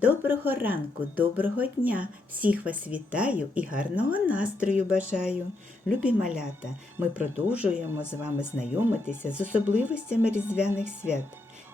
Доброго ранку, доброго дня! Всіх вас вітаю і гарного настрою бажаю. Любі малята, ми продовжуємо з вами знайомитися з особливостями різдвяних свят.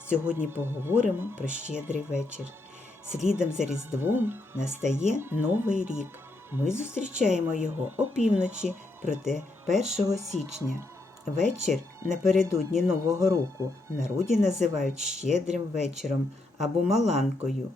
Сьогодні поговоримо про щедрий вечір. Слідом за Різдвом настає Новий рік. Ми зустрічаємо його опівночі, проте 1 січня. Вечір напередодні Нового року в народі називають щедрим вечором або маланкою.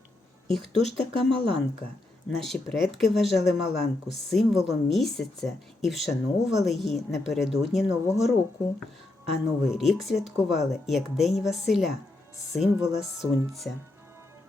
І хто ж така Маланка? Наші предки вважали Маланку символом місяця і вшановували її напередодні Нового року, а Новий рік святкували як День Василя, символа сонця.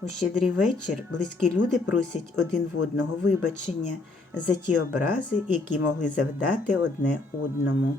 У щедрий вечір близькі люди просять один в одного вибачення за ті образи, які могли завдати одне одному.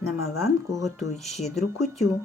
На Маланку готують щедру кутю.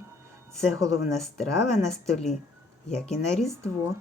Це головна страва на столі, як і на Різдво.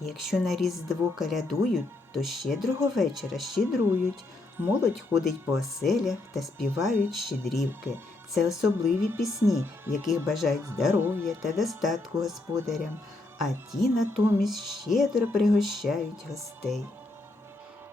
Якщо на Різдво калядують, то щедрого вечора щедрують. Молодь ходить по оселях та співають щедрівки. Це особливі пісні, яких бажають здоров'я та достатку господарям, а ті натомість щедро пригощають гостей.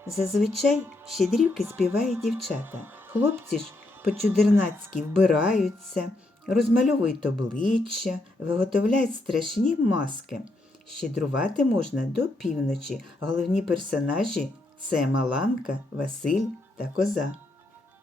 Зазвичай щедрівки співають дівчата. Хлопці ж по-чудернацьки вбираються, розмальовують обличчя, виготовляють страшні маски. Щедрувати можна до півночі. Головні персонажі це Маланка, Василь та Коза.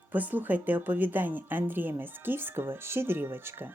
Послухайте оповідання Андрія Мясківського Щедрівочка.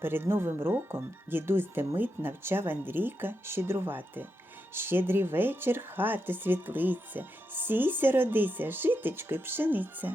Перед Новим роком дідусь Демит навчав Андрійка щедрувати. Щедрий вечір хати світлиця, сійся родися, житечко й пшениця.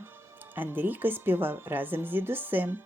Андрійко співав разом з дідусем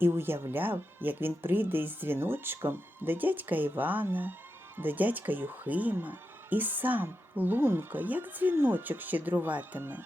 і уявляв, як він прийде із дзвіночком до дядька Івана, до дядька Юхима і сам лунко, як дзвіночок щедруватиме,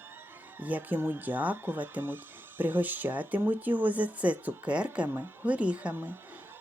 як йому дякуватимуть, пригощатимуть його за це цукерками, горіхами,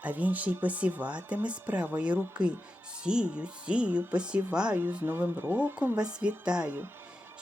а він ще й посіватиме з правої руки. Сію, сію, посіваю, з Новим роком вас вітаю.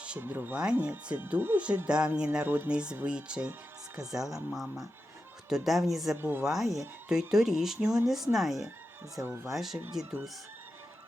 Щедрування це дуже давній народний звичай, сказала мама. Хто давні забуває, той торішнього не знає, зауважив дідусь.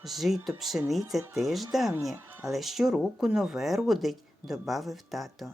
Жито пшениця теж давнє, але щороку нове родить, добавив тато.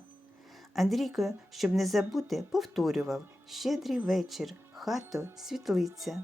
Андрійко, щоб не забути, повторював щедрий вечір, хато, світлиця.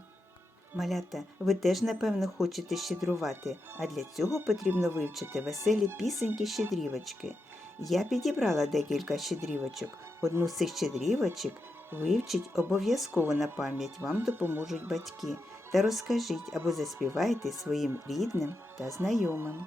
Малята, ви теж, напевно, хочете щедрувати, а для цього потрібно вивчити веселі пісеньки щедрівочки. Я підібрала декілька щедрівочок. Одну з цих щедрівочок вивчіть обов'язково на пам'ять, вам допоможуть батьки. Та розкажіть або заспівайте своїм рідним та знайомим.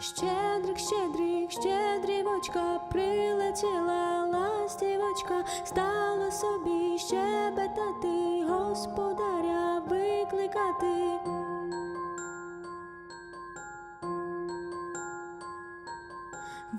Щедрик, щедрик, щедрівочка, прилетіла ластівочка, стала собі щебетати, господаря викликати.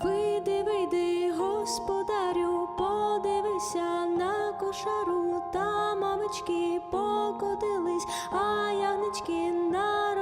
Вийди, вийди, господарю, подивися на кошару, там мамочки покотились, а ягнички народились.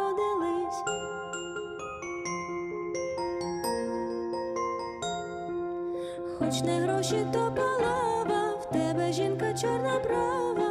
Хоч не гроші, то полова, в тебе жінка чорна брова.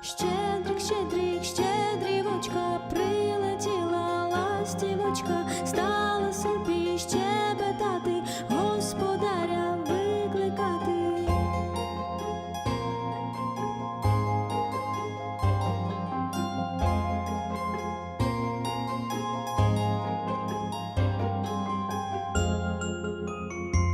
Щедрик, щедрик, щедрівочка, прилетіла ластівочка, стала собі щебетати,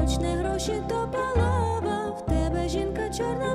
Хоч не гроші, то палава, в тебе жінка чорна.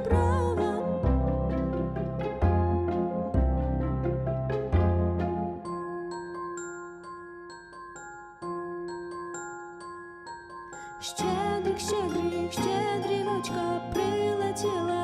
Щедрик, щедрик, щедрик, щедрівочка, прилетіла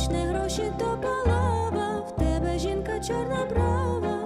Хоч гроші, то палава, в тебе жінка чорна брава.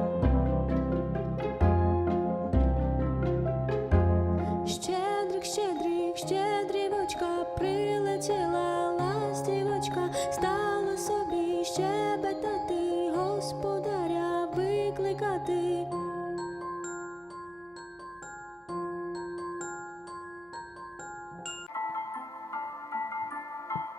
Щедрик, щедрик, щедрівочка, прилетіла ластівочка, стала собі щебетати, господаря викликати.